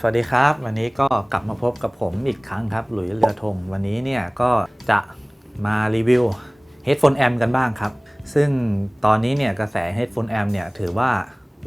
สวัสดีครับ วันนี้ก็กลับมาพบกับผมอีกครั้งครับ หลุยส์เรือธงวันนี้เนี่ยก็จะมารีวิว Headphone Amp กันบ้างครับ ซึ่งตอนนี้เนี่ยกระแส Headphone Amp เนี่ยถือว่า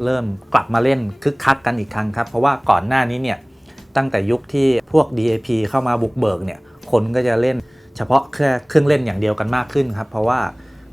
เริ่มกลับมาเล่นคึกคักกันอีกครั้งครับ เพราะว่าก่อนหน้านี้เนี่ยตั้งแต่ยุคที่พวก DAP เข้ามาบุกเบิกเนี่ยคนก็จะเล่นเฉพาะแค่เครื่องเล่นอย่างเดียวกันมากขึ้นครับ เพราะว่า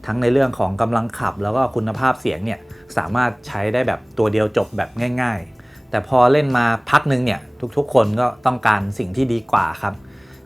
ทั้งในเรื่องของกำลังขับแล้วก็คุณภาพเสียงเนี่ยสามารถใช้ได้แบบตัวเดียวจบแบบง่าย ๆ แต่พอเล่นมาพักหนึ่งเนี่ยทุกๆ คนก็ต้องการสิ่งที่ดีกว่าครับ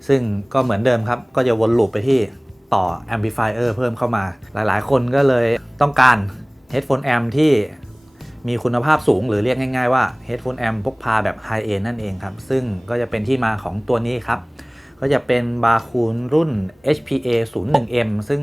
ซึ่งก็เหมือนเดิมครับ ก็จะวนลูปไปที่ต่อ amplifier เพิ่มเข้ามา หลายๆ คนก็เลยต้องการ headphone amp ที่มีคุณภาพสูงหรือเรียกง่ายๆว่า headphone amp พกพาแบบ high end นั่นเองครับ ซึ่งก็จะเป็นที่มาของตัวนี้ครับ ก็จะเป็นบาคูนรุ่น HPA 01M ซึ่ง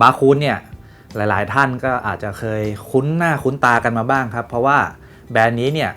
บาคูนเนี่ยหลายๆ ท่านก็อาจจะเคยคุ้นหน้าคุ้นตากันมาบ้างครับ เพราะว่าแบรนด์นี้เนี่ย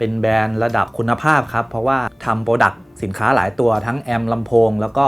เป็นแบรนด์ระดับคุณภาพครับ เพราะว่าทำโปรดักต์สินค้าหลายตัวทั้งแอมลำโพง แล้วก็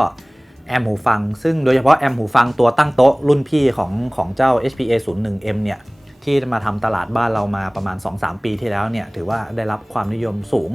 แอมหูฟัง ซึ่งโดยเฉพาะแอมหูฟังตัวตั้งโต๊ะรุ่นพี่ของของเจ้า HPA 01M เนี่ยที่มาทำตลาดบ้านเรามาประมาณ 2-3 ปีที่แล้วเนี่ยถือว่าได้รับความนิยมสูง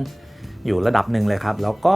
อยู่ระดับหนึ่งเลยครับ แล้วก็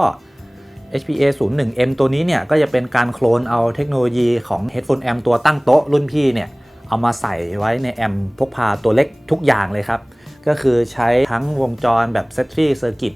HPA 01M ตัวนี้เนี่ยก็จะเป็นการโคลนเอาเทคโนโลยีของ Headphone M ตัวตั้งโต๊ะรุ่นพี่เนี่ยเอามาใส่ไว้ในแอมพกพาตัวเล็กทุกอย่างเลยครับ ก็คือใช้ทั้งวงจรแบบ s e t r y Circuit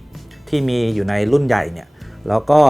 ที่มีอยู่ในรุ่นใหญ่เนี่ย แล้วก็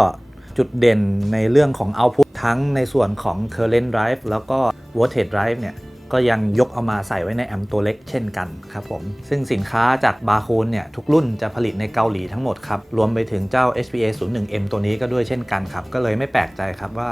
จุดเด่นในเรื่องของ Output ทั้งในส่วนของ Current Drive แล้วก็ Voltage Drive เนี่ย ก็ยังยกเอามาใส่ไว้ในแอมตัวเล็กเช่นกันครับผม ซึ่งสินค้าจากบาคูนเนี่ย ทุกรุ่นจะผลิตในเกาหลีทั้งหมดครับ รวมไปถึงเจ้า HPA 01M ตัวนี้ก็ด้วยเช่นกันครับ ก็เลยไม่แปลกใจครับว่า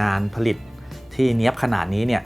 งานผลิตที่เนี้ยบขนาดนี้เนี่ย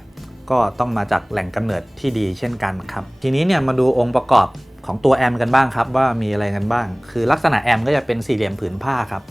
ก็ต้องมาจากแหล่งกำเนิดที่ดีเช่นกันครับ ทีนี้เนี่ยมาดูองค์ประกอบของตัวแอมกันบ้างครับว่ามีอะไรกันบ้าง คือลักษณะแอมก็จะเป็นสี่เหลี่ยมผืนผ้าครับ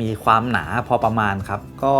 มีความหนาพอประมาณครับ ก็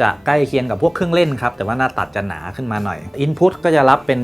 จะใกล้เคียงกับพวกเครื่องเล่นครับ แต่ว่าหน้าตัดจะหนาขึ้นมาหน่อย Input ก็จะรับเป็น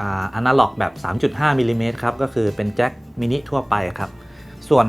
อ่าอนาล็อกแบบ 3.5มิลลิเมตรครับ ก็คือเป็นแจ็คมินิทั่วไปครับ ส่วน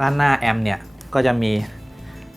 ด้านหน้าแอมเนี่ยก็จะมี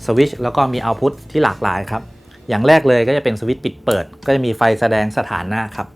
สวิชแล้วก็มีเอาพุตที่หลากหลายครับ อย่างแรกเลยก็จะเป็นสวิตช์ปิดเปิด ก็จะมีไฟแสดงสถานะครับ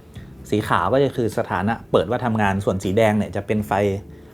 สีขาวก็จะคือสถานะเปิดว่าทำงานส่วนสีแดงเนี่ยจะเป็นไฟ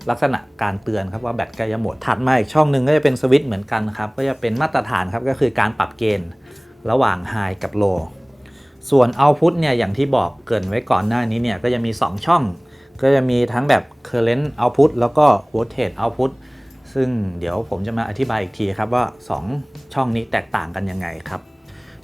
ลักษณะการเตือนครับว่าแบตใกล้จะหมดถัดมาอีกช่องหนึ่งก็จะเป็นสวิตช์เหมือนกันครับ ก็จะเป็นมาตรฐานครับก็คือการปรับเกณฑ์ระหว่าง High กับ Low ส่วน Output เนี่ยอย่างที่บอกเกินไว้ก่อนหน้านี้เนี่ยก็จะมี 2 ช่อง ก็จะมีทั้งแบบ Current Output แล้วก็ Voltage Output ซึ่งเดี๋ยวผมจะมาอธิบายอีกทีครับว่า 2 ช่องนี้แตกต่างกันยังไงครับ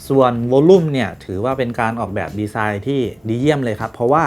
ส่วนโวลูมเนี่ยถือว่าเป็นการออกแบบดีไซน์ที่ดีเยี่ยมเลยครับ เพราะว่า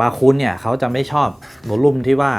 บาคูนเนี่ยเขาจะไม่ชอบโวลูมที่ว่า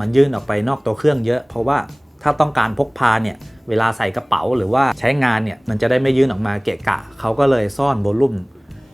มันยื่นออกไปนอกตัวเครื่องเยอะ เพราะว่าถ้าต้องการพกพาเนี่ยเวลาใส่กระเป๋าหรือว่าใช้งานเนี่ยมันจะได้ไม่ยื่นออกมาเกะกะ เขาก็เลยซ่อนโวลูม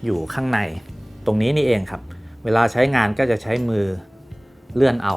อยู่ข้างใน ตรงนี้นี่เองครับ เวลาใช้งานก็จะใช้มือเลื่อนเอา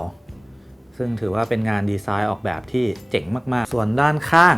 ซึ่งถือว่าเป็นงานดีไซน์ออกแบบที่เจ๋งมากๆ ส่วนด้านข้าง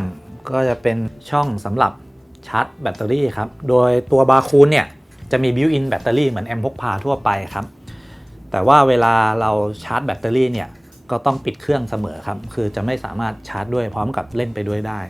ก็จะเป็นช่องสำหรับ ชาร์จแบตเตอรี่ครับ โดยตัวบาคูนเนี่ยจะมีบิวอินแบตเตอรี่เหมือนแอมพกพาทั่วไปครับ แต่ว่าเวลาเราชาร์จแบตเตอรี่เนี่ยก็ต้องปิดเครื่องเสมอครับ คือจะไม่สามารถชาร์จด้วยพร้อมกับเล่นไปด้วยได้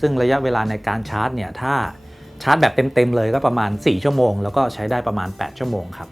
ซึ่งระยะเวลาในการชาร์จเนี่ยถ้าชาร์จแบบเต็มๆเลยก็ประมาณ 4 ชั่วโมง แล้วก็ใช้ได้ประมาณ 8 ชั่วโมงครับ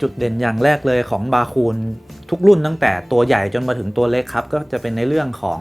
จุดเด่นอย่างแรกเลยของบาคูนทุกรุ่นตั้งแต่ตัวใหญ่จนมาถึงตัวเล็กครับ ก็จะเป็นในเรื่องของ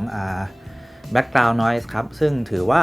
background noise ครับ ซึ่งถือว่า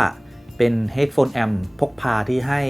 เป็น headphone amp พกพาที่ให้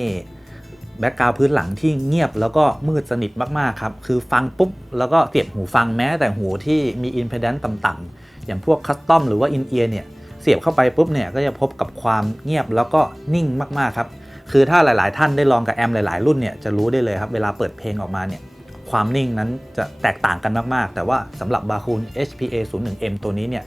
background พื้นหลังที่เงียบแล้วก็มืดสนิทมากๆครับ คือฟังปุ๊บ แล้วก็เสียบหูฟังแม้แต่หูที่มี impedance ต่ำๆอย่างพวก custom หรือว่า in ear เนี่ย เสียบเข้าไปปุ๊บเนี่ยก็จะพบกับความเงียบแล้วก็นิ่งมากๆครับ คือถ้าหลายๆ ท่านได้ลองกับแอมหลายๆ รุ่นเนี่ยจะรู้ได้เลยครับ เวลาเปิดเพลงออกมาเนี่ยความนิ่งนั้นจะแตกต่างกันมากๆ แต่ว่าสำหรับบาคูน HPA 01M ตัวนี้เนี่ย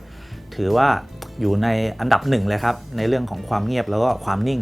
ถือว่า อยู่ในอันดับหนึ่งเลยครับ ในเรื่องของความเงียบแล้วก็ความนิ่ง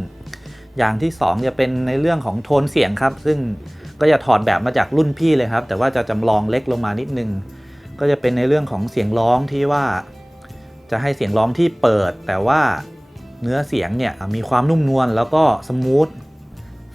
อย่างที่ 2 จะเป็นในเรื่องของโทนเสียงครับ ซึ่งก็จะถอดแบบมาจากรุ่นพี่เลยครับ แต่ว่าจะจำลองเล็กลงมานิดนึง ก็จะเป็นในเรื่องของเสียงร้องที่ว่า จะให้เสียงร้องที่เปิด แต่ว่าเนื้อเสียงเนี่ยมีความนุ่มนวลแล้วก็สมูท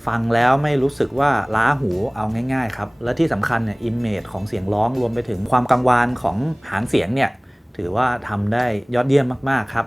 ฟังแล้วไม่รู้สึกว่าล้าหูเอาง่าย ๆ ครับ และที่สำคัญเนี่ยอิมเมจของเสียงร้องรวมไปถึงความกังวานของหางเสียงเนี่ย ถือว่าทำได้ยอดเยี่ยมมากๆครับ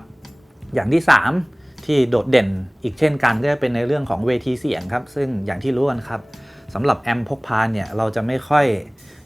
อย่างที่ 3 ที่โดดเด่นอีกเช่นกันก็จะเป็นในเรื่องของเวทีเสียงครับ ซึ่งอย่างที่รู้กันครับสำหรับแอมพกพาเนี่ยเราจะไม่ค่อย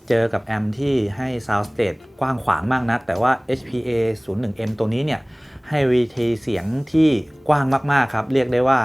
เจอกับแอมที่ให้ Sound Stage กว้างขวางมากนัก แต่ว่า HPA 01M ตัวนี้เนี่ยให้วีทีเสียงที่กว้างมากๆครับ เรียกได้ว่า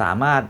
สามารถ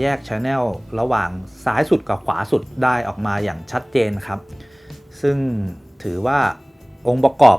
แยก Channel ระหว่างซ้ายสุดกับขวาสุดได้ออกมาอย่างชัดเจนครับ ซึ่งถือว่าองค์ประกอบ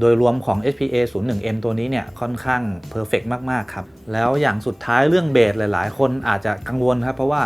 โดยรวมของ HPA 01M ตัวนี้เนี่ยค่อนข้างเพอร์เฟกมาก ๆ ครับ แล้วอย่างสุดท้ายเรื่องเบสหลายๆ คนอาจจะกังวลครับ เพราะว่า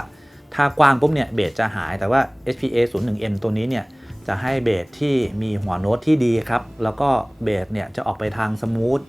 ถ้ากว้างปุ๊บเนี่ยเบสจะหายแต่ว่า HPA 01M ตัวนี้เนี่ยจะให้เบสที่มีหัวโน้ตที่ดีครับ แล้วก็เบสเนี่ยจะออกไปทางสมูท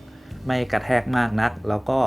ไม่กระแทกมากนัก แล้วก็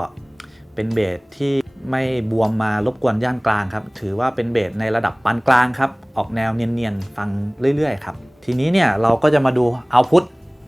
เป็นเบสที่ไม่บวมมารบกวนย่านกลางครับ ถือว่าเป็นเบสในระดับปานกลางครับ ออกแนวเนียนๆ ฟังเรื่อยๆ ครับ ทีนี้เนี่ยเราก็จะมาดูเอาพุต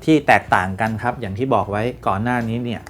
ที่แตกต่างกันครับ อย่างที่บอกไว้ก่อนหน้านี้เนี่ย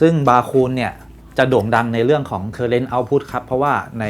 ซึ่งบาคูนเนี่ยจะโด่งดังในเรื่องของ Current Output ครับ เพราะว่าใน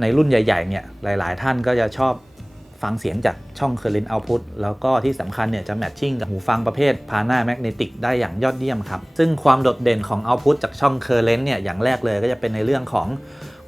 ในรุ่นใหญ่ ๆ เนี่ย หลาย ๆ ท่านก็จะชอบฟังเสียงจากช่อง Current Output แล้วก็ที่สำคัญเนี่ยจะแมทชิ่งกับหูฟังประเภท Pana Magnetic ได้อย่างยอดเยี่ยมครับ ซึ่งความโดดเด่นของ Output จากช่อง Current เนี่ยอย่างแรกเลยก็จะเป็นในเรื่องของ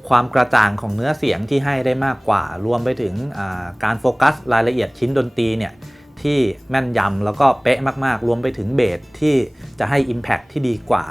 ความกระจ่างของเนื้อเสียงที่ให้ได้มากกว่า รวมไปถึงการโฟกัสรายละเอียดชิ้นดนตรีเนี่ย ที่แม่นยำแล้วก็เป๊ะมากๆ รวมไปถึงเบสที่จะให้ Impact ที่ดีกว่า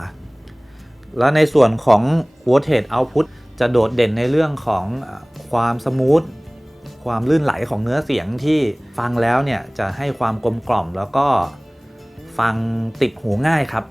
แล้วในส่วนของ Voltage Output จะโดดเด่นในเรื่องของความสมูทความลื่นไหลของเนื้อเสียงที่ฟังแล้วเนี่ยจะให้ความกลมกล่อมแล้วก็ฟังติดหูง่ายครับ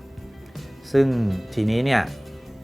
ซึ่งทีนี้เนี่ย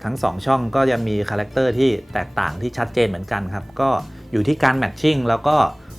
ทั้ง 2 ช่องก็จะมีคาแรคเตอร์ที่แตกต่างที่ชัดเจนเหมือนกันครับ ก็อยู่ที่การแมทชิ่งแล้วก็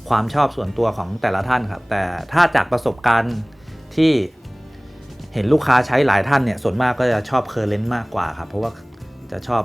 ความชอบส่วนตัวของแต่ละท่านครับ แต่ถ้าจากประสบการณ์ที่เห็นลูกค้าใช้หลายท่านเนี่ยส่วนมากก็จะชอบเคอร์เลนต์มากกว่าครับ เพราะว่าจะชอบ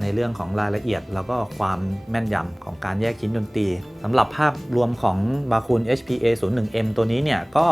ในเรื่องของรายละเอียด แล้วก็ความแม่นยำของการแยกชิ้นดนตรีสำหรับภาพรวมของบาคูน HPA 01M ตัวนี้เนี่ยก็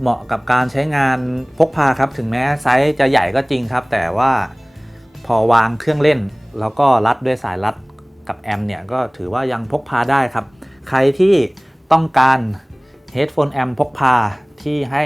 เหมาะกับการใช้งานพกพาครับ ถึงแม้ไซส์จะใหญ่ก็จริงครับ แต่ว่าพอวางเครื่องเล่น แล้วก็รัดด้วยสายรัดกับแอมเนี่ยก็ถือว่ายังพกพาได้ครับ ใครที่ต้องการ Headphone Amp พกพาที่ให้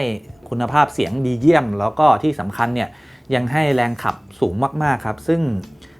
คุณภาพเสียงดีเยี่ยม แล้วก็ที่สำคัญเนี่ยยังให้แรงขับสูงมาก ๆ ครับ ซึ่ง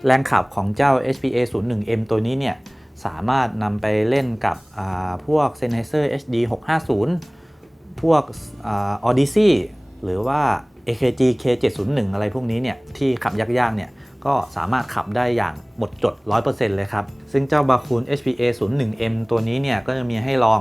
แรงขับของเจ้า HPA 01M ตัวนี้เนี่ยสามารถนำไปเล่นกับพวก Sennheiser HD 650 พวก Odyssey หรือว่า AKG K701 อะไรพวกนี้เนี่ยที่ขับยากๆเนี่ย ก็สามารถขับได้อย่างหมดจด 100%เลยครับ ซึ่งเจ้าบาคูน HPA 01M ตัวนี้เนี่ยก็จะมีให้ลอง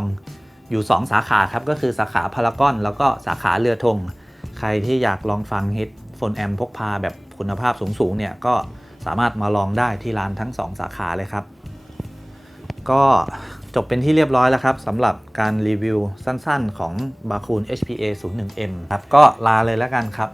อยู่ 2 สาขาครับ ก็คือสาขาพารากอน แล้วก็สาขาเรือธง ใครที่อยากลองฟัง Headphone Amp พกพาแบบคุณภาพสูงๆเนี่ยก็สามารถมาลองได้ที่ร้านทั้ง 2 สาขาเลยครับ ก็จบเป็นที่เรียบร้อยแล้วครับสำหรับการรีวิวสั้นๆ ของ b a k u n HPA 01M ครับก็ลาเลยแล้วกันครับ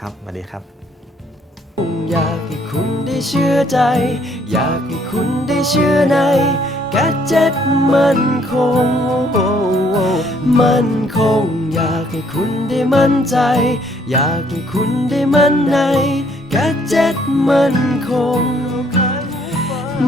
ครับสวัสดีครับ อยากให้คุณได้เชื่อใจ อยากให้คุณได้เชื่อในแกเจ็ตมันคงมันคง อยากให้คุณได้มั่นใจ อยากให้คุณได้มั่นในแกเจ็ตมันคง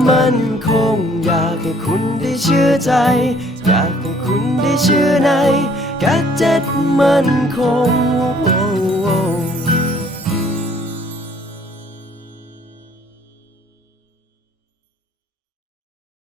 มันคง อยากให้คุณได้เชื่อใจ อยากให้คุณได้เชื่อในแกเจ็ตมันคง